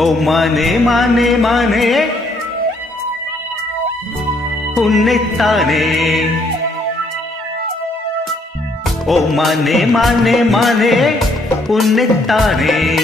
ஓ மானே மானே மானே. உன்னைத்தானே. ஓ மானே மானே மானே. உன்னைத்தானே.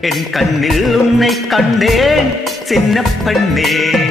என் கண்ணில் உன்னை கண்டேன் சின்ன பெண்ணே.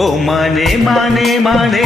ஓ மானே மானே மானே.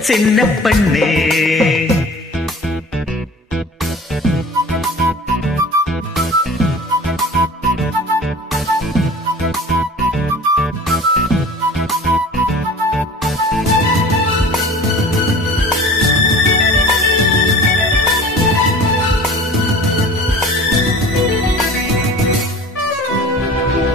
சின்ன பெண்ணே.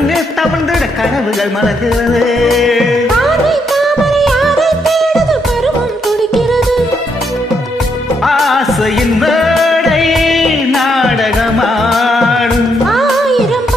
கண்ணு தவழ்ந்திட கனவுகள் மலர்கிறது. ஆசையின் மேடை நாடகமாடும். ஆயிரம்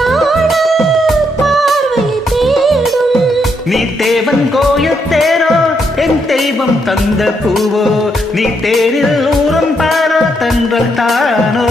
நீ தேவன் கோயில் தேரோ என் தெய்வம் தந்த பூவோ நீ தேரில் ஊரம் பாரோ தன்றல் தானோ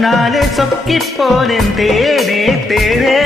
தன்னாலே சொக்கிப் போனேன் தேனே தேனே.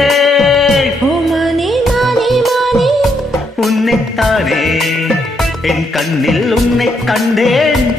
ஓ மானே மானே மானே. உன்னைத்தானே. என் கண்ணில் உன்னை கண்டேன்.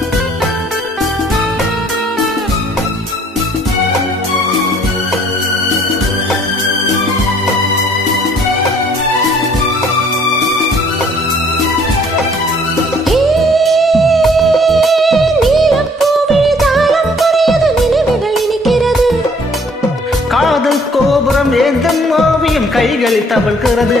ஏந்தும் ஓவியம் கைகளில் தவழ்கிறது.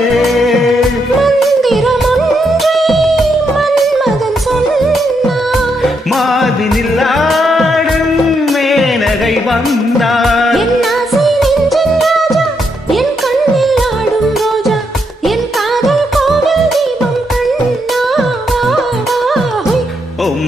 மாதினில் ஆடும் மேனகை வந்தார்.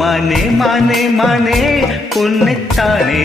மானே மானே மானே உன்னைத்தானே.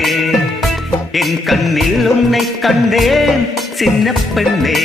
என் கண்ணில் உன்னை கண்டேன். சின்ன பெண்ணே.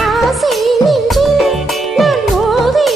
ஆசை நெஞ்சில் நான் போதை